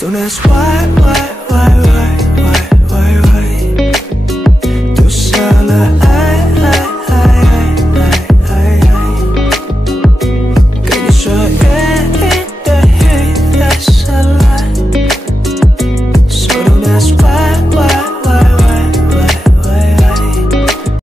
Don't ask why, why.